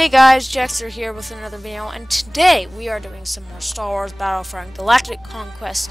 Hey guys, Jexer here with another video, and today we are doing some more Star Wars Battlefront Galactic Conquest.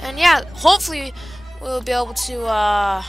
And yeah, hopefully we'll be able to uh,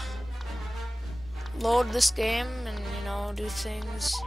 load this game and, you know, do things.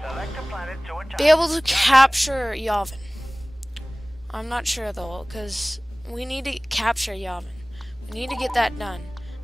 Be able to capture Yavin. I'm not sure though, because we need to capture Yavin. We need to get that done.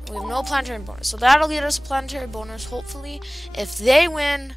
We have no planetary bonus, so that'll get us a planetary bonus, hopefully. If they win,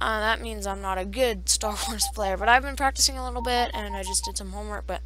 uh, that means I'm not a good Star Wars player, but I've been practicing a little bit, and I just did some homework, but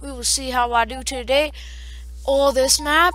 we will see how I do today. Oh, this map?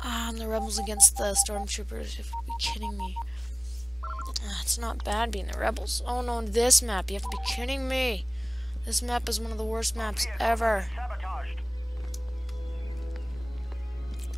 Ah, the Rebels against the Stormtroopers, if you're kidding me. Ah, it's not bad being the Rebels. Oh no, this map, you have to be kidding me. This map is one of the worst maps ever.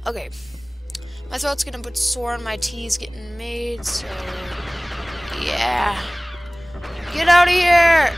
Okay. My throat's gonna put sore and my tea's getting made, so... Yeah. Get out of here!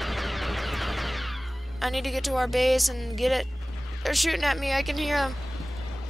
I need to get to our base and get it. They're shooting at me. I can hear them.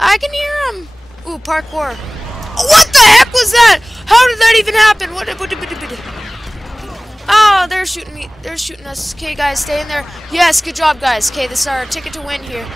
I can hear them! Ooh, parkour. What the heck was that? How did that even happen? What? what, what, what oh, they're shooting me. They're shooting us. Okay, guys, stay in there. Yes, good job, guys. Okay, this is our ticket to win here.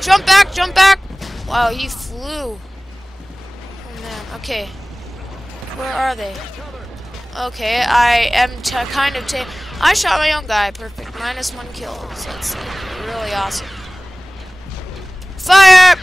Jump back, jump back. Wow, he flew. Oh, man. Okay. Where are they? Okay, I am kind of ta I shot my own guy. Perfect. Minus one kill. So that's like, really awesome. Fire!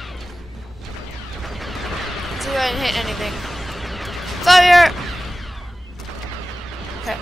See if I didn't hit anything. Fire! Okay.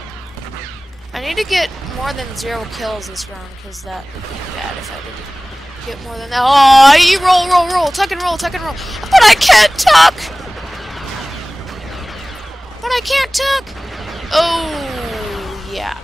I need to get more than zero kills this round, because that would be bad if I didn't get more than that. Oh, you roll, roll, roll. Tuck and roll, tuck and roll. But I can't tuck! I can't tuck! Oh, yeah.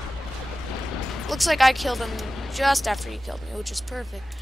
Looks like I killed him just after he killed me, which is perfect.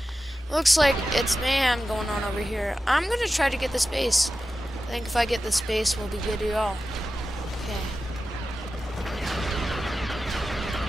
Looks like it's mayhem going on over here. I'm going to try to get the space. I think if I get the space, we'll be good to all. Okay.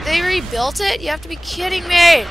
They rebuilt it? You have to be kidding me!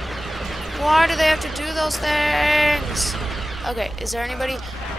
Why do they have to do those things? Okay, is there anybody?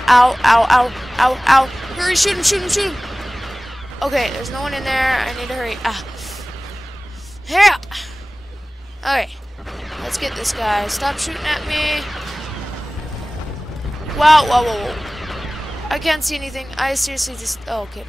Ow, ow, ow, ow, ow. Hurry, shoot him, shoot him, shoot him. Okay, there's no one in there. I need to hurry. Ah. Yeah. Okay. Let's get this guy. Stop shooting at me. Wow, whoa, whoa, whoa. I can't see anything. I seriously just... Oh, okay.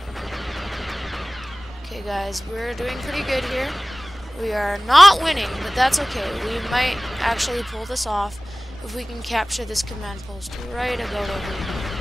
Okay, guys. We're doing pretty good here. We are not winning, but that's okay. We might actually pull this off if we can capture this command post right about over here.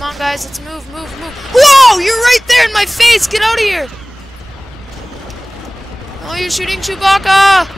Come on, guys, let's move, move, move. Whoa, you're right there in my face. Get out of here. Oh, you're shooting Chewbacca.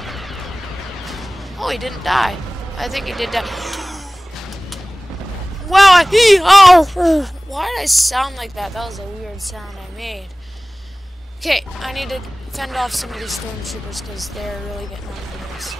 Oh, he didn't die. I think he did die. Wow, he, oh. Why did I sound like that? That was a weird sound I made. Okay, I need to fend off some of these stormtroopers because they're really getting on my nerves.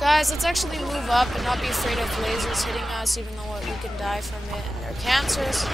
Guys, let's actually move up and not be afraid of lasers hitting us, even though we can die from it and they're cancers.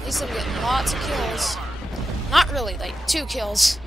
At least I'm getting lots of kills. Not really, like two kills.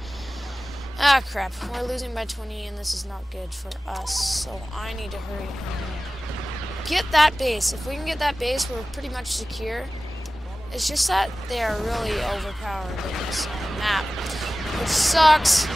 Ah, crap. We're losing by 20, and this is not good for us, so I need to hurry Get that base. If we can get that base, we're pretty much secure. It's just that they are really overpowered in this map, which sucks.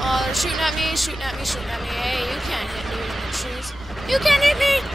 Oh, they're shooting at me, shooting at me, shooting at me. Hey, you can't hit me the trees. You can't hit me!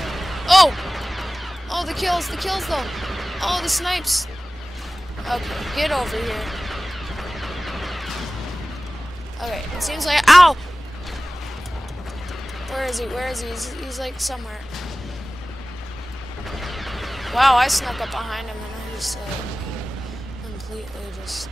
Oh! Oh, the kills, the kills though. Oh, the snipes. Okay, get over here. Okay, it seems like- Ow! Where is he? Where is he? He's, he's like somewhere. Wow, I snuck up behind him and I just like completely just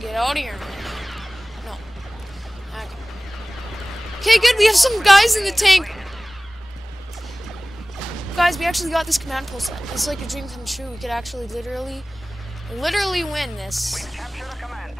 get out of here, man. Okay, good. We have some guys in the tank. Guys, we actually got this command post. It's like a dream come true. We could actually literally, literally win this.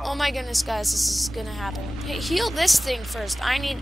Oh my goodness, guys, this is gonna happen. Hey, heal this thing first. I need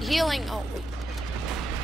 healing. Oh, wait.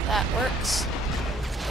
That works.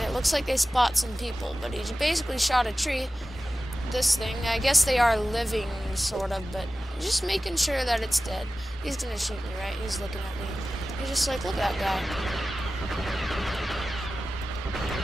It looks like they spot some people, but he basically shot a tree. This thing, I guess they are living, sort of, but just making sure that it's dead. He's gonna shoot me, right? He's looking at me. You're just like, look at that guy.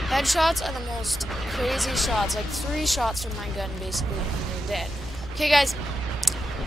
Headshots are the most crazy shots. Like three shots from my gun, basically, and they're dead. Okay, guys.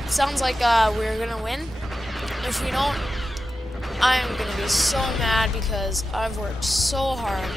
Sounds like uh, we're gonna win. If we don't, I am gonna be so mad because I've worked so hard.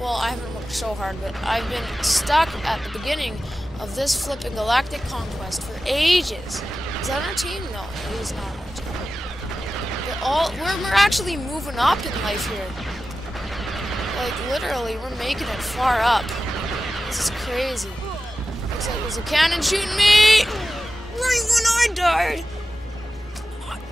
Well, I haven't worked so hard, but I've been stuck at the beginning of this flipping galactic conquest for ages. Is that our team? No, it is not our team. But all we're, we're actually moving up in life here. Like literally, we're making it far up. This is crazy. Looks like there's a cannon shooting me right when I died.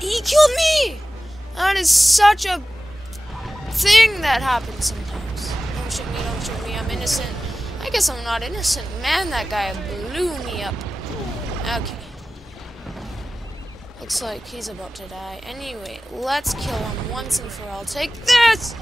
He killed me. That is such a thing that happens sometimes. Don't shoot me, don't shoot me, I'm innocent. I guess I'm not innocent. Man, that guy blew me up. Okay. Looks like he's about to die. Anyway, let's kill him once and for all. Take this!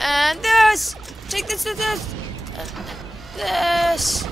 And this! Take this, this, this! This!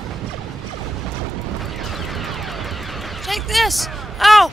Take this! Ow!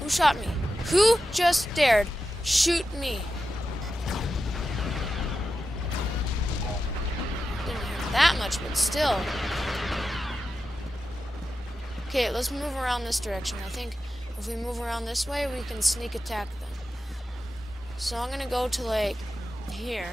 Who shot me? Who just dared shoot me? That much, but still. Okay, let's move around this direction. I think if we move around this way, we can sneak attack them. So I'm gonna go to like here.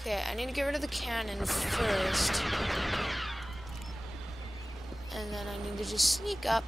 Okay, I need to get rid of the cannon first. And then I need to just sneak up.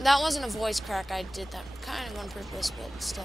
That wasn't a voice crack, I did that kind of on purpose, but still.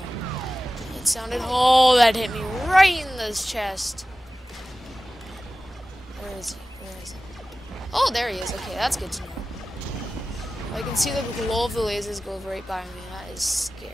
It sounded, oh, that hit me right in the chest. Where is he? Where is he? Oh, there he is. Okay, that's good to know. I can see the glow of the lasers go right by me. That is scary.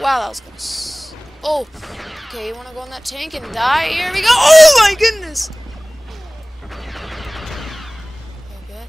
Wow, that was close. Oh, okay, you want to go in that tank and die? Here we go. Oh my goodness! Okay, good.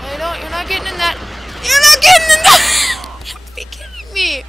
Hey, don't, you're not getting in that. You're not getting in that! you be kidding me.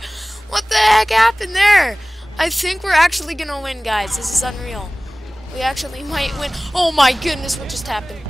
What the heck happened there? I think we're actually gonna win, guys. This is unreal. We actually might win. Oh my goodness, what just happened?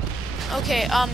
Okay, um,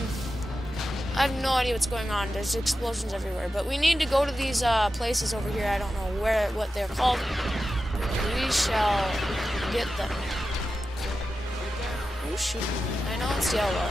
I have no idea what's going on. There's explosions everywhere. But we need to go to these uh, places over here. I don't know where, what they're called. We shall get them. Who's shooting? I know it's yellow.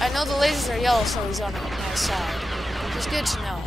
I know the lasers are yellow, so he's on my side. Which is good to know.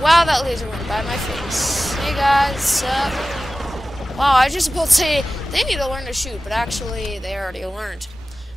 Wow, that laser went by my face. Hey guys, uh, Wow, I just about to say they need to learn to shoot, but actually they already learned.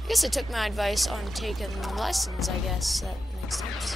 I guess I took my advice on taking lessons, I guess. That makes sense.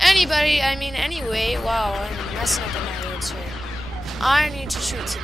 Anybody, I mean, anyway, wow, I'm messing up on my words here. I need to shoot some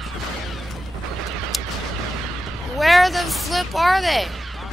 Where the flip are they?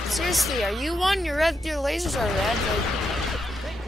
Seriously, are you one? Your red, your lasers are red.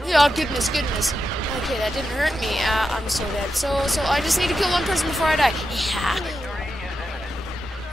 Like, yeah, goodness, goodness. Okay, that didn't hurt me. Uh, I'm so dead. So, so I just need to kill one person before I die. Yeah.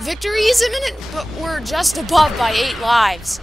Victory is imminent, but we're just above by eight lives.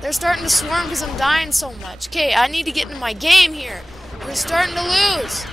They're starting to swarm because I'm dying so much. Okay, I need to get into my game here. We're starting to lose.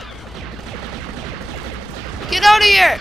Get out of here.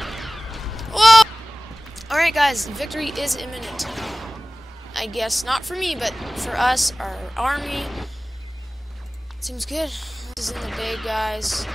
Whoa! Alright, guys, victory is imminent. I guess not for me, but for us, our army. Seems good. Is in the big, guys.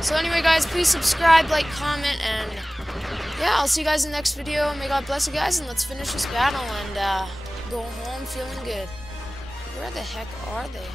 So anyway, guys, please subscribe, like, comment, and yeah, I'll see you guys in the next video. May God bless you guys, and let's finish this battle and uh, go home feeling good. Where the heck are they?